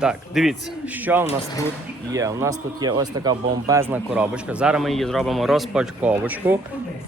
Так, дивіться, що у нас тут є. У нас тут є ось така бомбезна коробочка. Зараз ми її зробимо розпачковочку.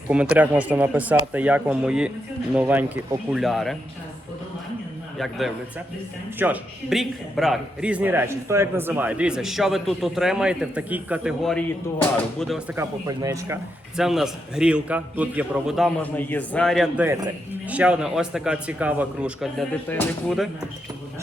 В коментарях можете написати, як вам мої новенькі окуляри. Як дивляться. Що ж, брік, брак, різні речі. Хто як називає? Дивіться, що ви тут отримаєте в такій категорії товару. Буде ось така попельничка. Це в нас грілка. Тут є провода, можна її зарядити. Ще одна ось така цікава кружка для дитини буде.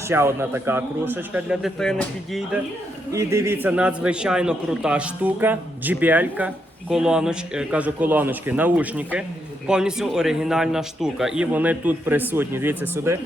Ще одна така кружечка для дитини підійде. І дивіться, надзвичайно крута штука, JBL-ка, колоноч, е, кажу колоночки, наушники. Повністю оригінальна штука. І вони тут присутні. Дивіться сюди.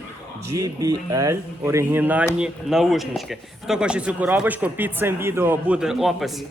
JBL оригінальні наушнички. Хто хоче цю коробочку, під цим відео буде опис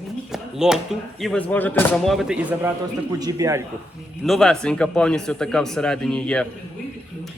лоту, і ви зможете замовити і забрати ось таку JBL-ку. Новесенька, повністю така всередині є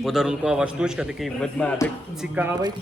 подарункова штучка, такий ведмедик цікавий.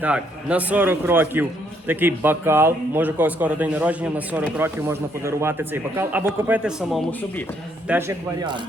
Так, на 40 років такий бокал. Може, когось скоро день народження, на 40 років можна подарувати цей бокал або купити самому собі. Теж як варіант.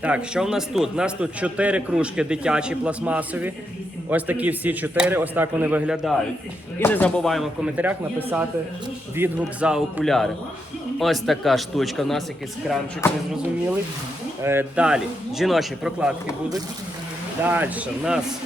Так, що в нас тут? У нас тут 4 кружки дитячі пластмасові. Ось такі всі чотири, ось так вони виглядають. І не забуваємо в коментарях написати відгук за окуляри. Ось така штучка. У нас якийсь крамчик незрозумілий. Е, далі жіночі прокладки будуть. Далі в нас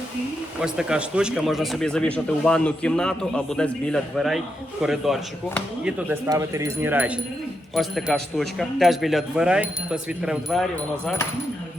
ось така штучка, можна собі завішати у ванну кімнату або десь біля дверей в коридорчику і туди ставити різні речі. Ось така штучка, теж біля дверей. Хтось відкрив двері, воно за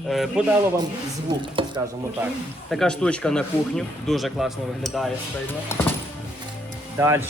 е, подало вам звук, скажімо так. Така штучка на кухню, дуже класно виглядає стильно. Далі.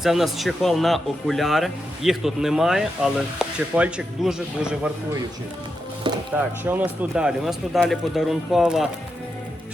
Це в нас чехол на окуляри. Їх тут немає, але чехольчик дуже-дуже вартуючий. Так, що у нас тут далі? У нас тут далі подарункова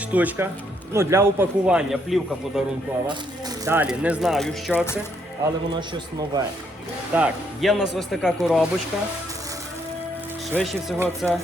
штучка. Ну, для упакування, плівка подарункова. Далі, не знаю, що це, але воно щось нове. Так, є в нас ось така коробочка. Швидше всього це.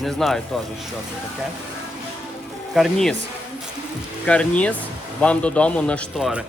Не знаю теж, що це таке. Карніз. Карніз вам додому на штори.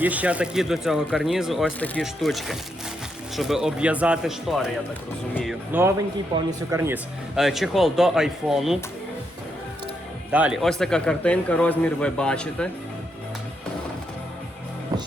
І ще такі до цього карнізу ось такі штучки. Щоб обв'язати штори, я так розумію. Новенький повністю карніз. Е, Чехол до айфону. Далі, ось така картинка, розмір ви бачите.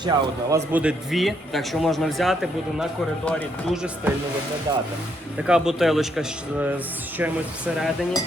Ще одна. У вас буде дві, так що можна взяти, буде на коридорі дуже стильно виглядати. Така бутилочка з чимось всередині.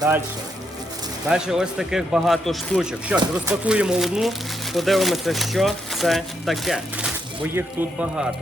Далі. Далі ось таких багато штучок. Що розпакуємо одну, подивимося, що це таке. Бо їх тут багато.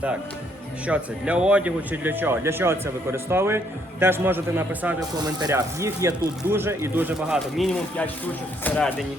Так, що це? Для одягу чи для чого? Для чого це використовують? Теж можете написати в коментарях. Їх є тут дуже і дуже багато. Мінімум 5 штучок всередині.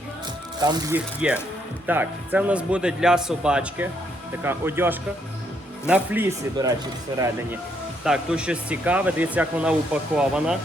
Там їх є. Так, це в нас буде для собачки. Така одяжка. На флісі, до речі, всередині. Так, тут щось цікаве, дивіться, як вона упакована.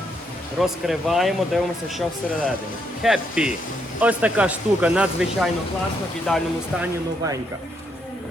Розкриваємо, дивимося, що всередині. Хеппі! Ось така штука, надзвичайно класна, в ідеальному стані, новенька.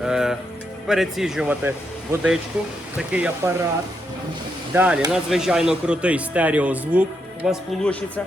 Е, переціджувати водичку, такий апарат. Далі надзвичайно крутий стереозвук у вас вийде.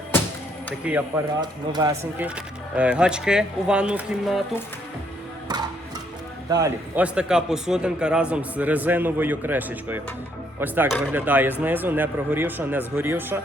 Такий апарат новесенький. Е, гачки у ванну кімнату. Далі, ось така посудинка разом з резиновою кришечкою. Ось так виглядає знизу, не прогорівша, не згорівша.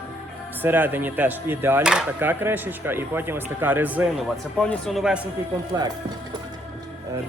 Всередині теж ідеальна така кришечка, і потім ось така резинова. Це повністю новесенький комплект.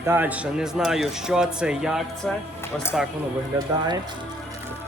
Далі, не знаю, що це, як це. Ось так воно виглядає.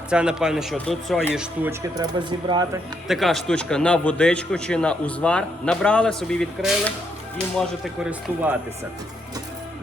Це, напевно, що до цієї штучки треба зібрати. Така штучка на водичку чи на узвар. Набрали, собі відкрили і можете користуватися.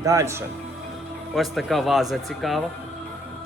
Далі. Ось така ваза цікава.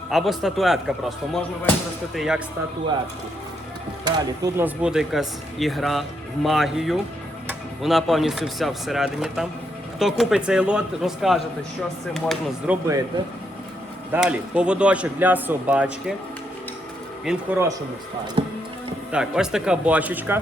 Або статуетка просто. Можна використати як статуетку. Далі, тут у нас буде якась ігра в магію. Вона повністю вся всередині там. Хто купить цей лот, розкажете, що з цим можна зробити. Далі, поводочок для собачки. Він в хорошому стані. Так, ось така бочечка.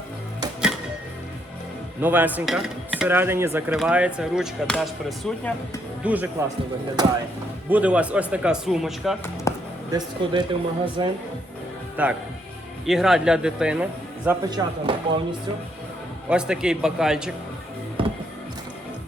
Новесенька. Всередині закривається, ручка теж присутня. Дуже класно виглядає. Буде у вас ось така сумочка, десь сходити в магазин. Так, ігра для дитини. Запечатана повністю. Ось такий бокальчик.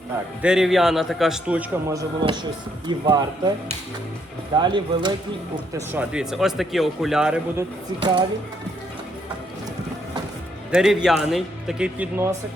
Так, дерев'яна така штучка, може воно щось і варте. Далі великий, що, дивіться, ось такі окуляри будуть цікаві. Дерев'яний такий підносик.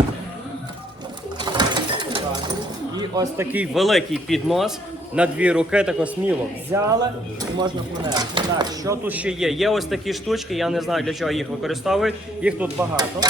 Ось такий великий піднос на дві руки, тако сміло взяли і можна понести. Так, що тут ще є? Є ось такі штучки, я не знаю для чого їх використовують. Їх тут багато.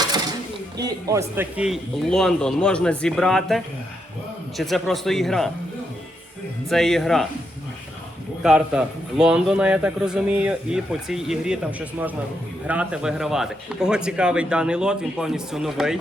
І ось такий Лондон можна зібрати. Чи це просто ігра? Це ігра. Карта Лондона, я так розумію, і по цій ігрі там щось можна грати, вигравати. Кого цікавий даний лот, він повністю новий.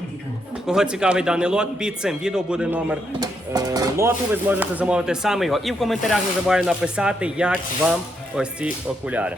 Кого цікавий даний лот, під цим відео буде номер е, лоту. Ви зможете замовити саме його. І в коментарях не забуваю написати, як вам ось ці окуляри.